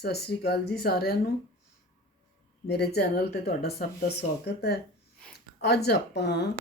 ਸਤਿ ਸ਼੍ਰੀ ਅਕਾਲ ਜੀ ਸਾਰਿਆਂ ਨੂੰ। ਮੇਰੇ ਚੈਨਲ ਤੇ ਤੁਹਾਡਾ ਸਭ ਦਾ ਸਵਾਗਤ ਹੈ। ਅੱਜ ਆਪਾਂ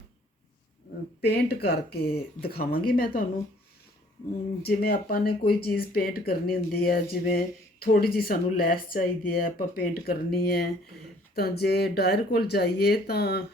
ਪੇਂਟ ਕਰਕੇ ਦਿਖਾਵਾਂਗੀ ਮੈਂ ਤੁਹਾਨੂੰ। ਜਿਵੇਂ ਆਪਾਂ ਨੇ ਕੋਈ ਚੀਜ਼ ਪੇਂਟ ਕਰਨੀ ਹੁੰਦੀ ਹੈ, ਜਿਵੇਂ ਥੋੜੀ ਜੀ ਸਾਨੂੰ ਲੈਸ ਚਾਹੀਦੀ ਹੈ, ਆਪਾਂ ਪੇਂਟ ਕਰਨੀ ਹੈ, ਤਾਂ ਜੇ ਡਾਇਰ ਕੋਲ ਜਾਈਏ ਤਾਂ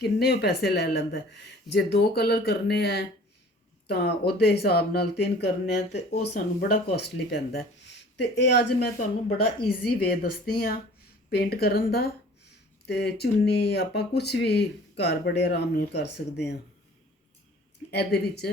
ਕਿੰਨੇ ਉਹ ਪੈਸੇ ਲੈ ਲੈਂਦਾ ਜੇ ਦੋ ਕਲਰ ਕਰਨੇ ਹੈ, ਤਾਂ ਉਹਦੇ ਹਿਸਾਬ ਨਾਲ ਤਿੰਨ ਕਰਨੇ ਆ ਤੇ ਉਹ ਸਾਨੂੰ ਬੜਾ ਕੋਸਟਲੀ ਪੈਂਦਾ ਤੇ ਇਹ ਅੱਜ ਮੈਂ ਤੁਹਾਨੂੰ ਬੜਾ ਈਜ਼ੀ ਵੇ ਦੱਸਦੀ ਆ ਪੇਂਟ ਕਰਨ ਦਾ ਤੇ ਚੁੰਨੀ ਆਪਾਂ ਕੁਝ ਵੀ ਘਰ ਬੜੇ ਆਰਾਮ ਨਾਲ ਕਰ ਸਕਦੇ ਆ ਇਹਦੇ ਵਿੱਚ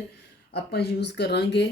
ਆਪਾਂ ਯੂਜ਼ ਕਰਾਂਗੇ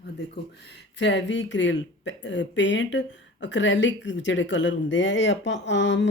ਆ ਦੇਖੋ ਫੈਵੀਕ੍ਰਿਲ ਪੇਂਟ ਅਕ੍ਰੈਲਿਕ ਜਿਹੜੇ ਕਲਰ ਹੁੰਦੇ ਆ, ਇਹ ਆਪਾਂ ਆਮ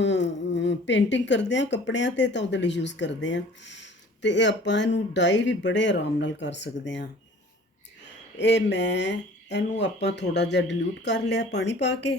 ਪੇਂਟਿੰਗ ਕਰਦੇ ਆ ਕੱਪੜਿਆਂ ਤੇ ਤਾਂ ਉਹਦੇ ਲਈ ਯੂਜ਼ ਕਰਦੇ ਆ ਤੇ ਇਹ ਆਪਾਂ ਇਹਨੂੰ ਡਾਈ ਵੀ ਬੜੇ ਆਰਾਮ ਨਾਲ ਕਰ ਸਕਦੇ ਆ ਇਹ ਮੈਂ ਇਹਨੂੰ ਆਪਾਂ ਥੋੜਾ ਜਿਹਾ ਡਿਲੂਟ ਕਰ ਲਿਆ ਪਾਣੀ ਪਾ ਕੇ।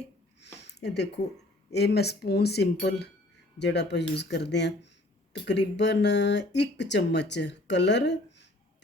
ਇਹ ਦੇਖੋ, ਇਹ ਮੈਂ ਸਪੂਨ ਸਿੰਪਲ ਜਿਹੜਾ ਆਪਾਂ ਯੂਜ਼ ਕਰਦੇ ਆ ਤਕਰੀਬਨ 1 ਚਮਚ ਕਲਰ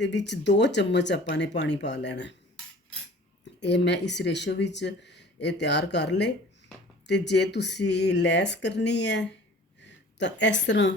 ਤੇ ਵਿੱਚ 2 ਚਮਚ ਆਪਾਂ ਨੇ ਪਾਣੀ ਪਾ ਲੈਣਾ। ਇਹ ਮੈਂ ਇਸ ਰੇਸ਼ੋ ਵਿੱਚ ਇਹ ਤਿਆਰ ਕਰ ਲੇ ਤੇ ਜੇ ਤੁਸੀਂ ਲੈਸ ਕਰਨੀ ਹੈ, ਤਾਂ ਇਸ ਤਰ੍ਹਾਂ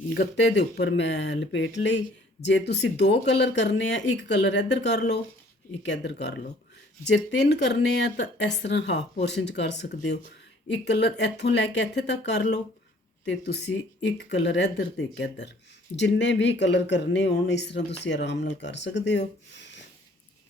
ਗੱਤੇ ਦੇ ਉੱਪਰ ਮੈਂ ਲਪੇਟ ਲਈ। ਜੇ ਤੁਸੀਂ ਦੋ ਕਲਰ ਕਰਨੇ ਆ, ਇੱਕ ਕਲਰ ਇੱਧਰ ਕਰ ਲਓ। ਇੱਕ ਇੱਧਰ ਕਰ ਲਓ। ਜੇ ਤਿੰਨ ਕਰਨੇ ਆ ਤਾਂ ਇਸ ਤਰ੍ਹਾਂ ਹਾਫ ਪੋਰਸ਼ਨ ਚ ਕਰ ਸਕਦੇ ਹੋ। ਇੱਕ ਕਲਰ ਇੱਥੋਂ ਲੈ ਕੇ ਇੱਥੇ ਤੱਕ ਕਰ ਲਓ ਤੇ ਤੁਸੀਂ ਇੱਕ ਕਲਰ ਇੱਧਰ ਤੇ ਇੱਕ ਇੱਧਰ। ਜਿੰਨੇ ਵੀ ਕਲਰ ਕਰਨੇ ਹੋਣ, ਇਸ ਤਰ੍ਹਾਂ ਤੁਸੀਂ ਆਰਾਮ ਨਾਲ ਕਰ ਸਕਦੇ ਹੋ।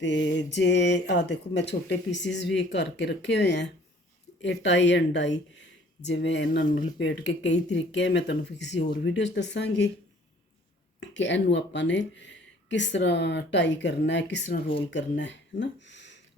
ਤੇ ਜੇ ਆ ਦੇਖੋ, ਮੈਂ ਛੋਟੇ ਪੀਸਿਸ ਵੀ ਕਰਕੇ ਰੱਖੇ ਹੋਏ ਆ। ਇਹ ਟਾਈ ਐਂਡ ਡਾਈ ਜਿਵੇਂ ਇਹਨਾਂ ਨੂੰ ਲਪੇਟ ਕੇ ਕਈ ਤਰੀਕੇ ਮੈਂ ਤੁਹਾਨੂੰ ਕਿਸੇ ਹੋਰ ਵੀਡੀਓ 'ਚ ਦੱਸਾਂਗੀ ਕਿ ਇਹਨੂੰ ਆਪਾਂ ਨੇ ਕਿਸ ਤਰ੍ਹਾਂ ਟਾਈ ਕਰਨਾ ਹੈ, ਕਿਸ ਤਰ੍ਹਾਂ ਰੋਲ ਕਰਨਾ ਹੈ, ਹੈਨਾ?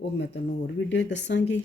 ਉਹ ਮੈਂ ਤੁਹਾਨੂੰ ਹੋਰ ਵੀਡੀਓ ਦੱਸਾਂਗੀ।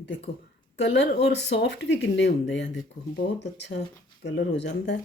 ਦੇਖੋ, ਕਲਰ ਔਰ ਸੌਫਟ ਵੀ ਕਿੰਨੇ ਹੁੰਦੇ ਆ, ਦੇਖੋ, ਬਹੁਤ ਅੱਛਾ ਕਲਰ ਹੋ ਜਾਂਦਾ ਹੈ।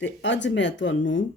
ਤੇ ਅੱਜ ਮੈਂ ਤੁਹਾਨੂੰ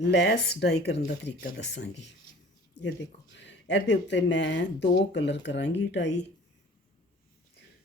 ਲੈਸ ਡਾਈ ਕਰਨ ਦਾ ਤਰੀਕਾ ਦੱਸਾਂਗੀ। ਇਹ ਦੇਖੋ, ਇਹਦੇ ਉੱਤੇ ਮੈਂ ਦੋ ਕਲਰ ਕਰਾਂਗੀ ਡਾਈ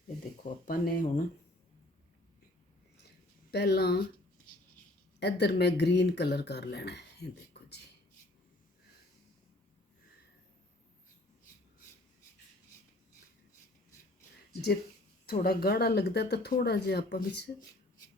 ਇਹ ਦੇਖੋ, ਆਪਾਂ ਨੇ ਹੁਣ ਪਹਿਲਾਂ ਇੱਧਰ ਮੈਂ ਗ੍ਰੀਨ ਕਲਰ ਕਰ ਲੈਣਾ ਹੈ ਇਹ ਦੇਖੋ ਜੀ ਜੇ ਥੋੜਾ ਗਾੜਾ ਲੱਗਦਾ ਤਾਂ ਥੋੜਾ ਜਿਹਾ ਆਪਾਂ ਵਿੱਚ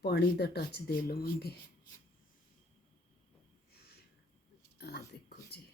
ਪਾਣੀ ਦਾ ਟੱਚ ਦੇ ਲਵਾਂਗੇ ਆ ਦੇਖੋ ਜੀ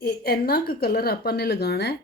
ਇਹ ਇੰਨਾ ਕੁ ਕਲਰ ਆਪਾਂ ਨੇ ਲਗਾਉਣਾ ਹੈ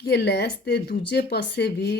ਕਿ ਇਹ ਲੈਸ ਤੇ ਦੂਜੇ ਪਾਸੇ ਵੀ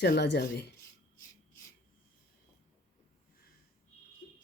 ਚਲਾ ਜਾਵੇ।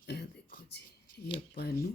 ਇਹ ਦੇਖੋ ਜੀ, ਇਹ ਆਪਾਂ ਇਹਨੂੰ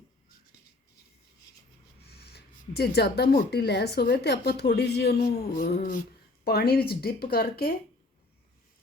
ਜੇ ਜ਼ਿਆਦਾ ਮੋਟੀ ਲੈਸ ਹੋਵੇ ਤੇ ਆਪਾਂ ਥੋੜੀ ਜਿਹੀ ਉਹਨੂੰ ਪਾਣੀ ਵਿੱਚ ਡਿਪ ਕਰਕੇ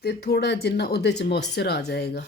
ਤੇ ਥੋੜਾ ਜਿੰਨਾ ਉਹਦੇ ਚ ਮੋਇਸਚਰ ਆ ਜਾਏਗਾ।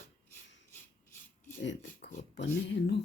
ਇਹ ਦੇਖੋ ਆਪਾਂ ਨੇ ਇਹਨੂੰ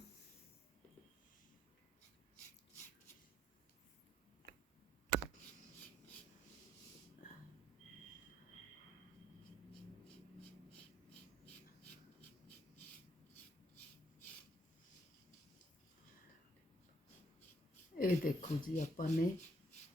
ਇਹ ਦੇਖੋ ਜੀ ਆਪਾਂ ਨੇ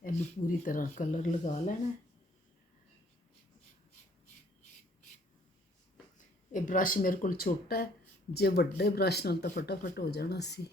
ਇਹਨੂੰ ਪੂਰੀ ਤਰ੍ਹਾਂ ਕਲਰ ਲਗਾ ਲੈਣਾ ਇਹ ਬ੍ਰਸ਼ ਮੇਰੇ ਕੋਲ ਛੋਟਾ ਹੈ। ਜੇ ਵੱਡੇ ਬ੍ਰਸ਼ ਨਾਲ ਤਾਂ ਫਟਾਫਟ ਹੋ ਜਾਣਾ ਸੀ।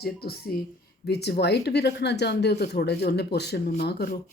ਜੇ ਤੁਸੀਂ ਵਿੱਚ ਵਾਈਟ ਵੀ ਰੱਖਣਾ ਚਾਹੁੰਦੇ ਹੋ ਤਾਂ ਥੋੜਾ ਜਿਹਾ ਉਹਨੇ ਪੋਰਸ਼ਨ ਨੂੰ ਨਾ ਕਰੋ।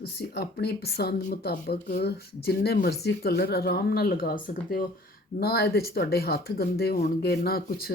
ਤੁਸੀਂ ਆਪਣੀ ਪਸੰਦ ਮੁਤਾਬਕ ਜਿੰਨੇ ਮਰਜ਼ੀ ਕਲਰ ਆਰਾਮ ਨਾਲ ਲਗਾ ਸਕਦੇ ਹੋ। ਨਾ ਇਹਦੇ 'ਚ ਤੁਹਾਡੇ ਹੱਥ ਗੰਦੇ ਹੋਣਗੇ, ਨਾ ਕੁਛ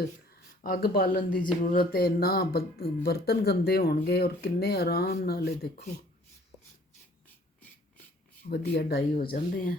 ਅੱਗ ਬਾਲਣ ਦੀ ਜ਼ਰੂਰਤ ਹੈ, ਨਾ ਬਰਤਨ ਗੰਦੇ ਹੋਣਗੇ ਔਰ ਕਿੰਨੇ ਆਰਾਮ ਨਾਲ ਇਹ ਦੇਖੋ। ਵਧੀਆ ਡਾਈ ਹੋ ਜਾਂਦੇ ਆ।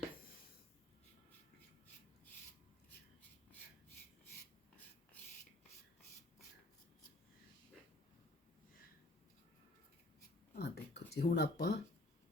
ਆ ਦੇਖੋ ਜੀ, ਹੁਣ ਆਪਾਂ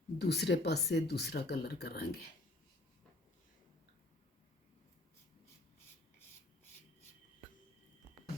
ਦੂਸਰੇ ਪਾਸੇ ਦੂਸਰਾ ਕਲਰ ਕਰਾਂਗੇ।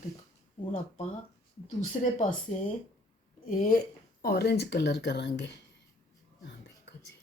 ਦੇਖੋ, ਹੁਣ ਆਪਾਂ ਦੂਸਰੇ ਪਾਸੇ ਇਹ orange ਕਲਰ ਕਰਾਂਗੇ। ਆ ਦੇਖੋ ਜੀ।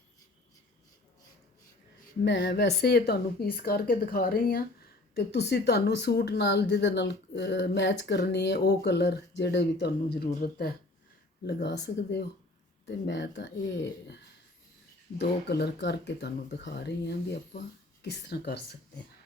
ਮੈਂ ਵੈਸੇ ਇਹ ਤੁਹਾਨੂੰ ਪੀਸ ਕਰਕੇ ਦਿਖਾ ਰਹੀ ਹਾਂ ਤੇ ਤੁਸੀਂ ਤੁਹਾਨੂੰ ਸੂਟ ਨਾਲ ਜਿਹਦੇ ਨਾਲ ਮੈਚ ਕਰਨੀ ਹੈ ਉਹ ਕਲਰ ਜਿਹੜੇ ਵੀ ਤੁਹਾਨੂੰ ਜ਼ਰੂਰਤ ਹੈ, ਲਗਾ ਸਕਦੇ ਹੋ। ਤੇ ਮੈਂ ਤਾਂ ਇਹ ਦੋ ਕਲਰ ਕਰਕੇ ਤੁਹਾਨੂੰ ਦਿਖਾ ਰਹੀ ਹਾਂ ਵੀ ਆਪਾਂ ਕਿਸ ਤਰ੍ਹਾਂ ਕਰ ਸਕਦੇ ਹਾਂ।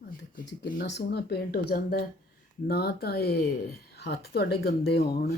ਆ ਦੇਖੋ ਜੀ, ਕਿੰਨਾ ਸੋਹਣਾ ਪੇਂਟ ਹੋ ਜਾਂਦਾ ਨਾ ਤਾਂ ਇਹ ਹੱਥ ਤੁਹਾਡੇ ਗੰਦੇ ਹੋਣ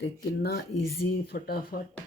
ਤੇ ਕਿੰਨਾ ਈਜ਼ੀ ਫਟਾਫਟ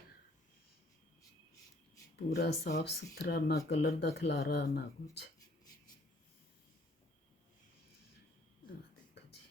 ਪੂਰਾ ਸਾਫ਼ ਸੁਥਰਾ ਨਾ ਕਲਰ ਦਾ ਖਲਾਰਾ, ਨਾ ਕੁਝ ਦੇਖੋ ਜੀ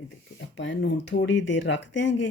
ਇਹ ਦੇਖੋ ਆਪਾਂ ਇਹਨੂੰ ਹੁਣ ਥੋੜੀ ਦੇਰ ਰੱਖ ਦਿਆਂਗੇ।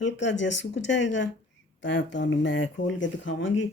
ਹਲਕਾ ਜਿਹਾ ਸੁੱਕ ਜਾਏਗਾ, ਤਾਂ ਤੁਹਾਨੂੰ ਮੈਂ ਖੋਲ ਕੇ ਦਿਖਾਵਾਂਗੀ।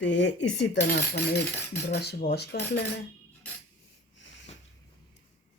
ਤੇ ਇਸੇ ਤਰ੍ਹਾਂ ਆਪਾਂ ਨੇ ਬ੍ਰਸ਼ ਵਾਸ਼ ਕਰ ਲੈਣਾ ਹੈ।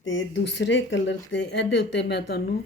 ਤੇ ਦੂਸਰੇ ਕਲਰ ਤੇ ਇਹਦੇ ਉੱਤੇ ਮੈਂ ਤੁਹਾਨੂੰ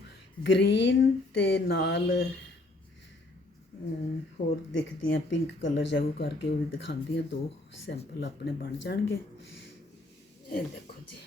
ਗ੍ਰੀਨ ਤੇ ਨਾਲ ਹੋਰ ਹੋਰ ਦਿਖਦੀਆਂ ਪਿੰਕ ਕਲਰ ਜਾਗੂ ਕਰਕੇ ਉਹ ਵੀ ਦਿਖਾਉਂਦੀ ਹਾਂ। ਦੋ ਸੈਂਪਲ ਆਪਣੇ ਬਣ ਜਾਣਗੇ। ਇਹ ਦੇਖੋ ਜੀ।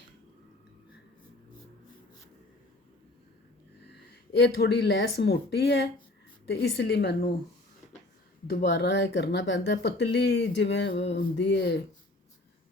ਇਹ ਥੋੜੀ ਲੈਸ ਮੋਟੀ ਹੈ ਤੇ ਇਸ ਲਈ ਮੈਨੂੰ ਦੁਬਾਰਾ ਇਹ ਕਰਨਾ ਪੈਂਦਾ ਪਤਲੀ ਜਿਵੇਂ ਹੁੰਦੀ ਹੈ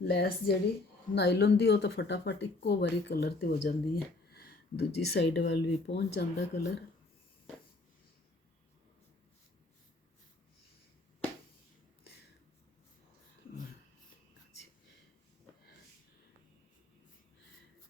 ਲੈਸ ਜਿਹੜੀ ਨਾਈਲਨ ਦੀ, ਉਹ ਤਾਂ ਫਟਾਫਟ ਇੱਕੋ ਵਾਰੀ ਕਲਰ ਤੇ ਹੋ ਜਾਂਦੀ ਹੈ। ਦੂਜੀ ਸਾਈਡ ਵੱਲ ਵੀ ਪਹੁੰਚ ਜਾਂਦਾ ਕਲਰ।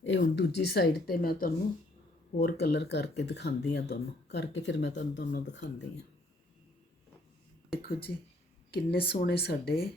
ਇਹ ਹੁਣ ਦੂਜੀ ਸਾਈਡ ਤੇ ਮੈਂ ਤੁਹਾਨੂੰ ਹੋਰ ਕਲਰ ਕਰਕੇ ਦਿਖਾਉਂਦੀ ਆ ਦੋਨੋਂ ਕਰਕੇ ਫਿਰ ਮੈਂ ਤੁਹਾਨੂੰ ਦੋਨੋਂ ਦਿਖਾਉਂਦੀ ਆ ਦੇਖੋ ਜੀ, ਕਿੰਨੇ ਸੋਹਣੇ ਸਾਡੇ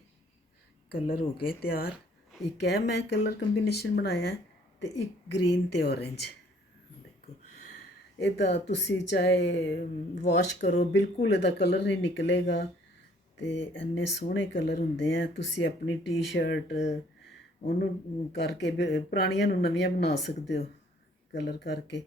ਕਲਰ ਹੋ ਗਏ ਤਿਆਰ। ਇੱਕ ਹੈ ਮੈਂ ਕਲਰ ਕੰਬੀਨੇਸ਼ਨ ਬਣਾਇਆ ਹੈ ਤੇ ਇੱਕ ਗ੍ਰੀਨ ਤੇ ਔਰੇਂਜ ਦੇਖੋ, ਇਹ ਤਾਂ ਤੁਸੀਂ ਚਾਹੇ ਵਾਸ਼ ਕਰੋ, ਬਿਲਕੁਲ ਇਹਦਾ ਕਲਰ ਨਹੀਂ ਨਿਕਲੇਗਾ। ਤੇ ਇੰਨੇ ਸੋਹਣੇ ਕਲਰ ਹੁੰਦੇ ਆ। ਤੁਸੀਂ ਆਪਣੀ ਟੀ-ਸ਼ਰਟ ਉਹਨੂੰ ਕਰਕੇ ਪੁਰਾਣੀਆਂ ਨੂੰ ਨਵੀਆਂ ਬਣਾ ਸਕਦੇ ਹੋ ਕਲਰ ਕਰਕੇ।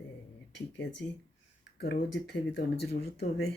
ਤੇ ਠੀਕ ਹੈ ਜੀ। ਕਰੋ ਜਿੱਥੇ ਵੀ ਤੁਹਾਨੂੰ ਜ਼ਰੂਰਤ ਹੋਵੇ।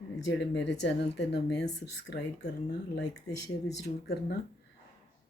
ਜਿਹੜੇ ਮੇਰੇ ਚੈਨਲ ਤੇ ਨਵੇਂ ਆ ਸਬਸਕ੍ਰਾਈਬ ਕਰਨਾ ਲਾਈਕ ਤੇ ਸ਼ੇਅਰ ਵੀ ਜ਼ਰੂਰ ਕਰਨਾ।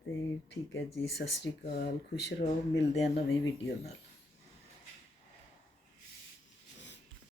ਤੇ ਠੀਕ ਹੈ ਜੀ, ਸਤਿ ਸ਼੍ਰੀ ਅਕਾਲ, ਖੁਸ਼ ਰਹੋ, ਮਿਲਦੇ ਆ ਨਵੀਂ ਵੀਡੀਓ ਨਾਲ।